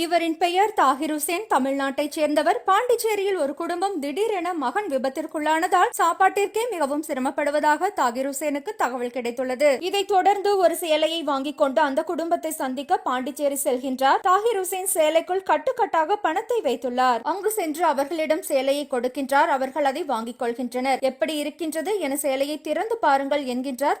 இவரின் பெயர் தாகிர் ஹுசேன். தமிழ்நாட்டைச் சேர்ந்தவர். பாண்டிச்சேரியில் ஒரு குடும்பம் திடீரென மகன் விபத்திற்குள்ளானதால் சாப்பாட்டிற்கே மிகவும் சிரமப்படுவதாக தாகிர் ஹுசேனுக்கு தகவல் கிடைத்துள்ளது. இதைத் தொடர்ந்து ஒரு சேலையை வாங்கிக் கொண்டு அந்த குடும்பத்தை சந்திக்க பாண்டிச்சேரி செல்கின்றார். தாகிர் ஹுசேன் சேலைக்குள் கட்டுக்கட்டாக பணத்தை வைத்துள்ளார். அங்கு சென்று அவர்களிடம் சேலையை கொடுக்கின்றார். அவர்கள் அதை வாங்கிக் கொள்கின்றனர். எப்படி இருக்கின்றது? என சேலையை திறந்து பாருங்கள் என்கின்றார்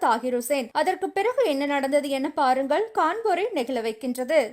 தாகிர் ஹுசேன். அதற்கு பிறகு என்ன நடந்தது? என பாருங்கள். கான்பூரை நெகிழ வைக்கின்றது.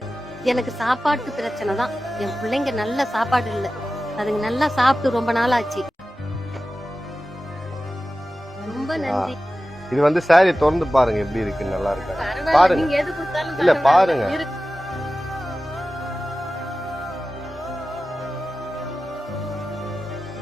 எனக்கு சாப்பாட்டு பிரச்சனை தான். என் பிள்ளைங்க நல்ல சாப்பாடு இல்ல. அதுங்க நல்லா சாப்பிட்டு ரொம்ப நாள் ஆச்சு ரொம்ப நன்றி. இது வந்து சாரி திறந்து பாருங்க எப்படி இருக்கு நல்லா இருக்கு? பாருங்க. நீங்க எது கொடுத்தாலும் இல்ல. பாருங்க.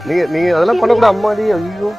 நீங்க நீங்க அதெல்லாம் பண்ணக்கூடாது அம்மாடி. ஐயோ.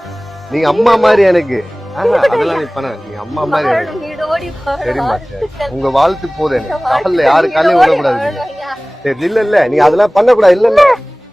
நீங்க அம்மா மாதிரி எனக்கு. அதெல்லாம் நீ பண்ண நீங்க அம்மா மாதிரி எனக்கு. சரிம்மா சரி உங்க வாழ்த்து போதும். காலில் யாரு காலையும் விடக்கூடாது. நீங்க சரி இல்ல இல்ல நீங்க அதெல்லாம் பண்ணக்கூடாது. இல்ல இல்ல.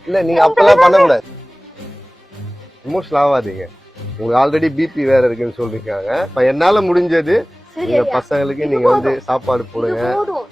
இல்ல நீங்க அப்பெல்லாம் பண்ணக்கூடாது. இமோஷனல் ஆகாதீங்க. உங்களுக்கு ஆல்ரெடி பிபி வேற இருக்குன்னு சொல்லிருக்காங்க. இப்ப என்னால முடிஞ்சது ஐயா, பசங்களுக்கு நீங்க வந்து சாப்பாடு போடுங்க.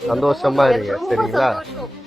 சந்தோஷமா. இருங்க, சரிங்களா?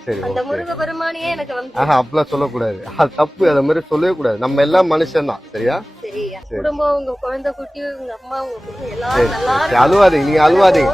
சரி அந்த முருக பெருமானியே எனக்கு வந்து ஆஹா அப்பெல்லாம் சொல்லக்கூடாது. அது தப்பு அத மாதிரி சொல்லவே கூடாது. நம்ம எல்லாம் மனுஷன் தான் சரியா? சரி. குடும்பம் உங்க குழந்தை குட்டி உங்க அம்மா உங்க குடும்பம் எல்லாரும் நல்லா சரி, அழுவாதீங்க நீங்க அழுவாதீங்க.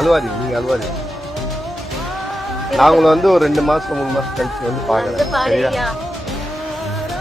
அழுவாதீங்க நீங்க அழுவாதீங்க. நான் உங்களை வந்து ஒரு ரெண்டு மாசம் மூணு மாசம் கழிச்சு வந்து பாரு சரியா.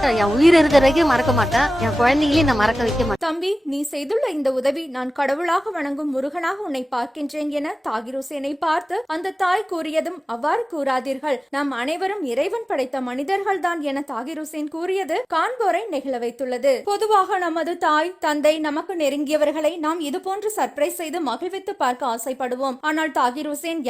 என் உயிர் இருக்கிற வரைக்கும் மறக்க மாட்டேன். என் குழந்தைங்களையும் நான் மறக்க வைக்க மாட்டேன். தம்பி நீ செய்துள்ள இந்த உதவி நான் கடவுளாக வணங்கும் முருகனாக உன்னை பார்க்கின்றேன் என தாகிர் ஹுசேனை பார்த்து அந்த தாய் கூறியதும் அவ்வாறு கூறாதீர்கள். நாம் அனைவரும் இறைவன் படைத்த மனிதர்கள் தான் என தாகிர் ஹுசேன் கூறியது காண்போரை நெகிழ வைத்துள்ளது. பொதுவாக நமது தாய் தந்தை நமக்கு நெருங்கியவர்களை நாம் இதுபோன்று சர்ப்ரைஸ் செய்து மகிழ்வித்து பார்க்க ஆசைப்படுவோம். ஆனால் தாகிர் ஹுசேன்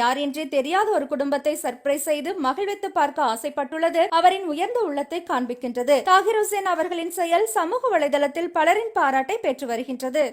யார் என்றே தெரியாத ஒரு குடும்பத்தை சர்ப்ரைஸ் செய்து மகிழ்வித்து பார்க்க ஆசைப்பட்டுள்ளது. அவரின் உயர்ந்த உள்ளத்தை காண்பிக்கின்றது. தாகிர் ஹுசேன் அவர்களின் செயல் சமூக வலைதளத்தில் பலரின் பாராட்டை பெற்று வருகின்றது.